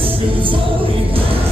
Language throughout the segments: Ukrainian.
Christians holy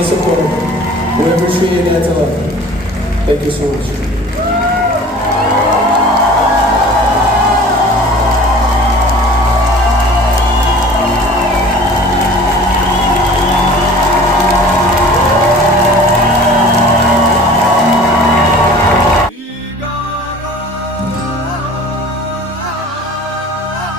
and support. We appreciate that love. Thank you so much.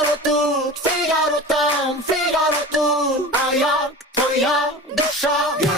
Фігаро тут, Фігаро там, Фігаро тут, а я твоя душа.